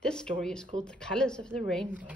This story is called The Colors of the Rainbow.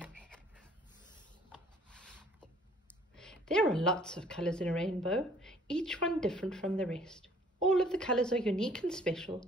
There are lots of colors in a rainbow, each one different from the rest. All of the colors are unique and special,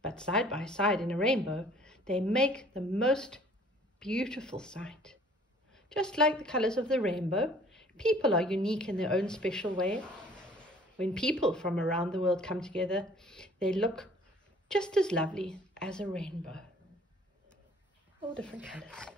but side by side in a rainbow, they make the most beautiful sight. Just like the colors of the rainbow, people are unique in their own special way. When people from around the world come together, they look just as lovely as a rainbow. All different colors.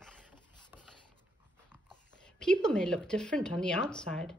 People may look different on the outside,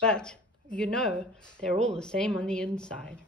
but you know they're all the same on the inside.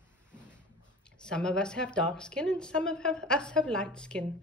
Some of us have dark skin and some of us have light skin.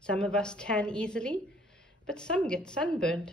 Some of us tan easily, but some get sunburned.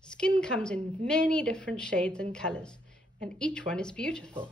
Skin comes in many different shades and colors, and each one is beautiful.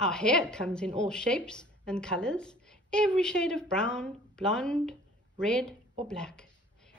Our hair comes in all shapes and colors, every shade of brown, blonde, red, or black.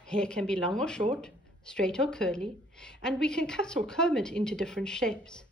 Hair can be long or short, straight or curly, and we can cut or comb it into different shapes.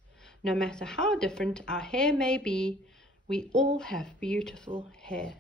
No matter how different our hair may be, we all have beautiful hair.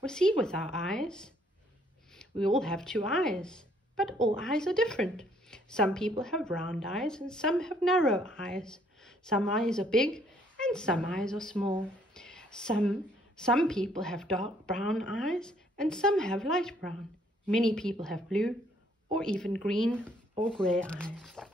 We see with our eyes. We all have two eyes, but all eyes are different. Some people have round eyes and some have narrow eyes. Some eyes are big and some eyes are small. Some some people have dark brown eyes and some have light brown. Many people have blue or even green or grey eyes.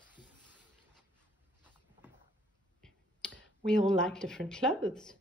We all like different clothes.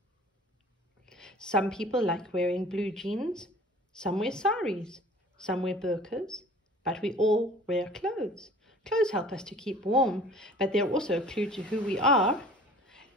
Some people like wearing blue jeans, some wear saris, some wear burqas, but we all wear clothes. Clothes help us to keep warm, but they're also a clue to who we are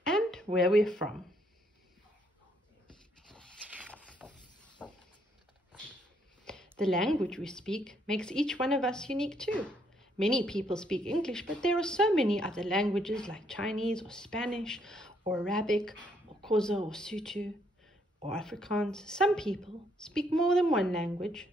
and where we're from. The language we speak makes each one of us unique too. Many people speak English, but there are so many other languages like Chinese or Spanish or Arabic or Xhosa or Sotho or Afrikaans. Some people speak more than one language.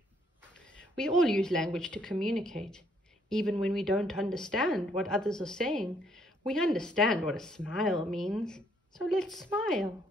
We all use language to communicate. Even when we don't understand what others are saying, we understand what a smile means. So let's smile.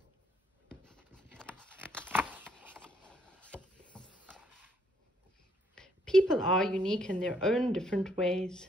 People are unique in their own different ways.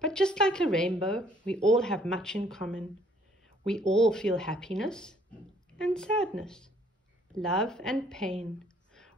But just like a rainbow, we all have much in common. We all feel happiness and sadness, love and pain.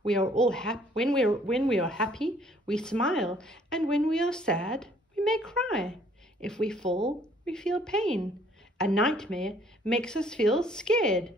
We are all happy when we are when we are happy, we smile, and when we are sad, we may cry. If we fall, we feel pain. A nightmare makes us feel scared.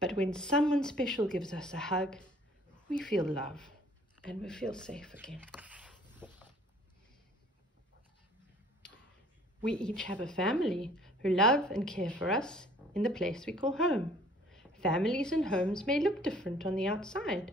But when someone special gives us a hug, we feel love and we feel safe again. We each have a family who love and care for us in the place we call home. Families and homes may look different on the outside,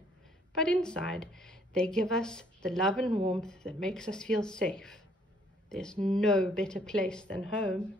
but inside they give us the love and warmth that makes us feel safe. There's no better place than home.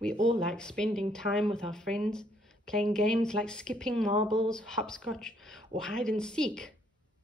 We all like spending time with our friends, playing games like skipping marbles, hopscotch, or hide and seek,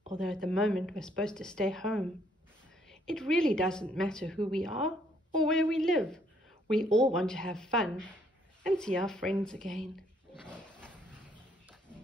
although at the moment we're supposed to stay home. It really doesn't matter who we are or where we live. We all want to have fun and see our friends again.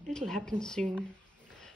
It'll happen soon.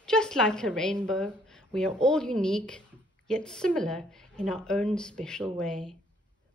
Just like a rainbow, we are all unique, yet similar in our own special way.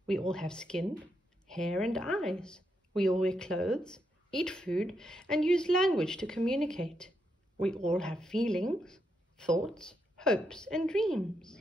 We all have skin, hair and eyes. We all wear clothes, eat food, and use language to communicate. We all have feelings, thoughts, hopes, and dreams.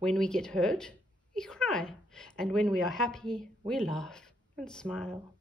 When we get hurt, we cry, and when we are happy, we laugh and smile.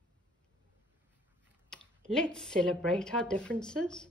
Let's celebrate our differences.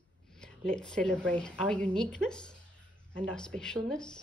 Let's celebrate our uniqueness and our specialness.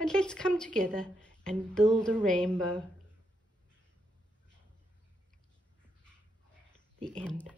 And let's come together and build a rainbow the end.